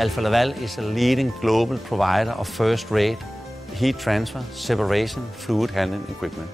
Alfa Laval is a leading global provider of first-rate heat transfer, separation, fluid handling equipment.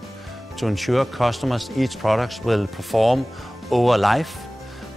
To ensure customers each products will perform over life,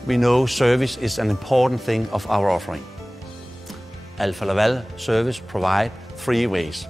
we know service is an important thing of our offering. Alfa Laval service provide three ways: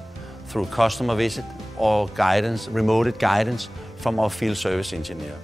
through customer visit or guidance, remote guidance from our field service engineer.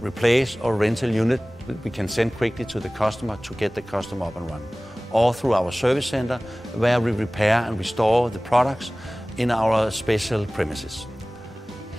Replace or rental unit, we can send quickly to the customer to get the customer up and running. Or through our service center, where we repair and restore the products in our special premises.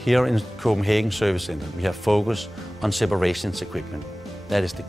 Here in Copenhagen Service Center, we have focused on separations equipment. That is the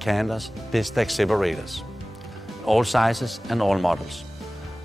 disc stack separators, all sizes and all models.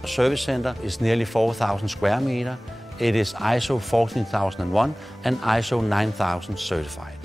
Our service center is nearly 4,000 square meter. It is ISO 14001 and ISO 9000 certified.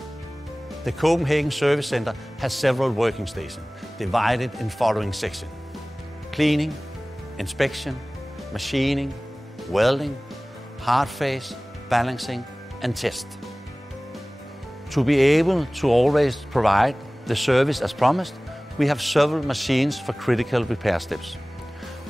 The Copenhagen Service Center has several working stations divided in following sections: cleaning, inspection, machining, welding, hard face, balancing, and test. To be able to always provide the service as promised, we have several machines for critical repair steps.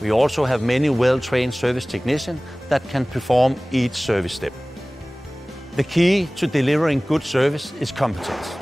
We also have many well-trained service technicians that can perform each service step. The key to delivering good service is competence.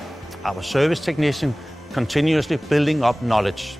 Our service technician continuously building up knowledge.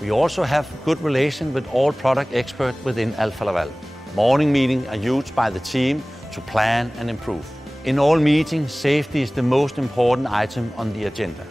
We also have good relation with all product experts within Alfa Laval. Morning meetings are used by the team to plan and improve. In all meetings, safety is the most important item on the agenda.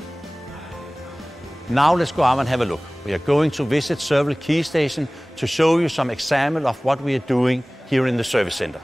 Now let's go out and have a look. We are going to visit several key stations to show you some example of what we are doing here in the service center.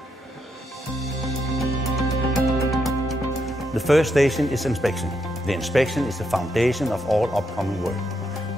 The first station is inspection. The inspection is the foundation of all upcoming work.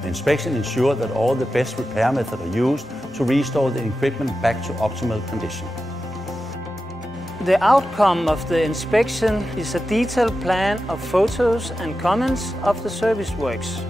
The inspection ensures that all the best repair methods are used to restore the equipment back to optimal condition. The outcome of the inspection is a detailed plan of photos and comments of the service works.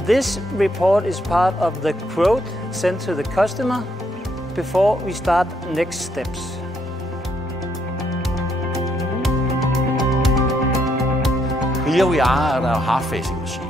This report is part of the quote sent to the customer before we start next steps. Here we are at our hard facing machine.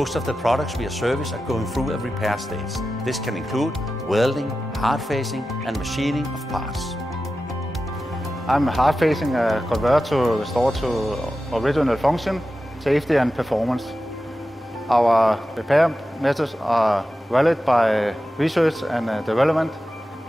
Most of the products we are service are going through a repair stage. This can include welding, hard facing, and machining of parts. I'm hard facing a conveyor to restore to original function, safety, and performance. Our repair methods are valid by research and uh, development,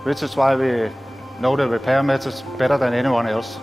which is why we know the repair methods better than anyone else.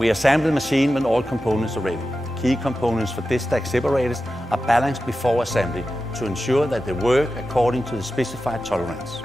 We assemble the machine when all components are ready. Key components for disc stack separators are balanced before assembly to ensure that they work according to the specified tolerance.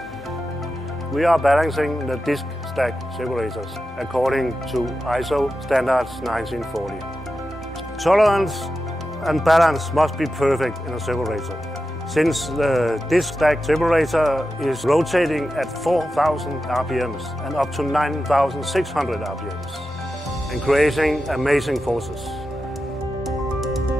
We are balancing the disc stack separators according to ISO standards 1940. Tolerance and balance must be perfect in a separator. Since the disc stack separator is rotating at 4,000 RPMs and up to 9,600 RPMs and creating amazing forces.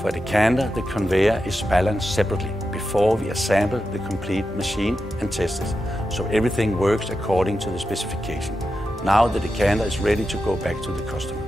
For decanter, the conveyor is balanced separately before we assemble the complete machine and test it, so everything works according to the specification. Now the decanter is ready to go back to the customer.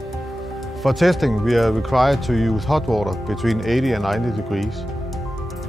For testing, we are required to use hot water between 80 and 90 degrees.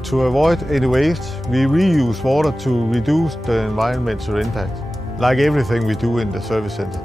To avoid any waste, we reuse water to reduce the environmental impact, like everything we do in the service center.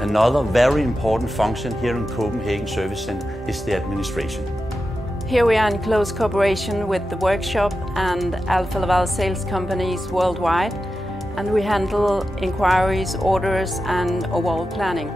Another very important function here in Copenhagen Service Center is the administration. Here we are in close cooperation with the workshop and Alfa Laval sales companies worldwide, and we handle inquiries, orders, and overall planning.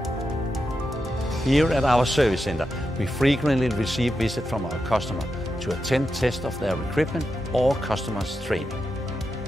Here at our service center, we frequently receive visits from our customer to attend tests of their equipment or customers' training.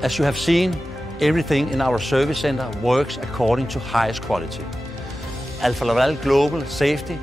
As you have seen, everything in our service center works according to highest quality. Alfa Laval global safety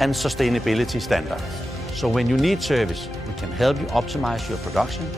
and sustainability standards. So when you need service, we can help you optimize your production.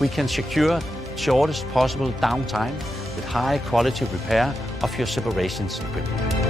We can secure shortest possible downtime with high quality repair of your separations equipment.